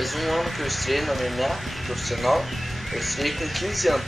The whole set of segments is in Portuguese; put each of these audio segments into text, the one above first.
faz um ano que eu estrei na MMA profissional. Eu estrei com 15 anos.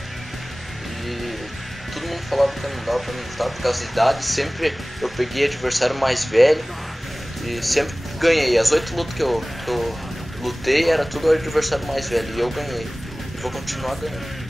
E todo mundo falava que eu não dava pra me lutar por causa da idade. Sempre eu peguei adversário mais velho e sempre ganhei. As oito lutas que eu, que eu lutei era tudo adversário mais velho e eu ganhei. E vou continuar ganhando.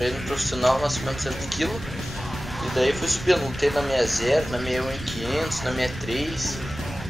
Aí no profissional nós tivemos 100 kg e daí fui subindo, lutei na 60, na 61 em 500, na 63,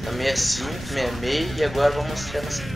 na 65, 66 e agora vamos mostrar na 70.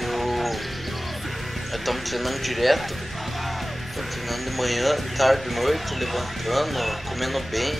Eu estamos treinando direto, estou treinando de manhã, de tarde, de noite, levantando, comendo bem,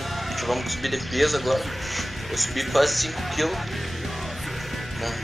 vamos subir de peso agora. Eu subi quase 5 kg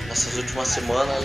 nessas últimas semanas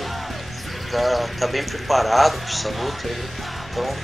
tá, tá bem preparado para essa luta aí. Então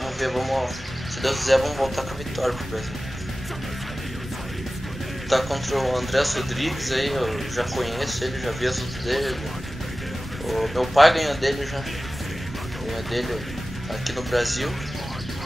vamos ver, vamos. Se Deus quiser vamos voltar com a vitória pro Brasil. Tá contra o André Rodrigues aí, eu já conheço ele, já vi as lutas dele. O meu pai ganhou dele já. Ganhou dele aqui no Brasil.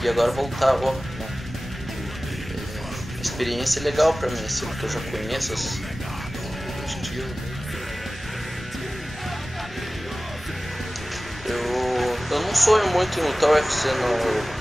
E agora voltar, ó. Né? É, experiência legal pra mim, assim, porque eu já conheço os, o estilo. Eu, eu não sonho muito em lutar UFC, não.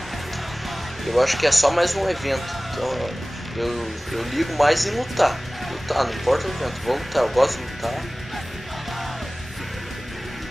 Eu acho que é só mais um evento. Então eu, eu ligo mais em lutar. Lutar, não importa o evento, vou lutar, eu gosto de lutar.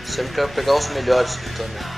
Sempre quero pegar os melhores lutando.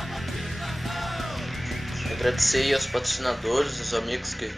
Agradecer aos patrocinadores, os amigos que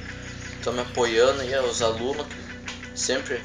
estão me apoiando e aos alunos que sempre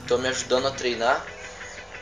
estão me ajudando a treinar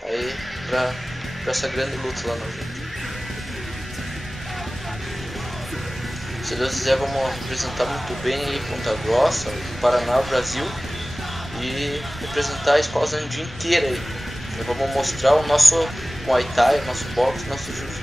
aí pra, pra essa grande luta lá no Rio. Se Deus quiser, vamos representar muito bem aí Ponta Grossa, Paraná, Brasil e representar a escola Zandim inteira aí. E vamos mostrar o nosso Muay Thai, o nosso boxe, o nosso Jiu-Jitsu.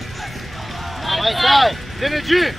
Muay Thai, Zandim,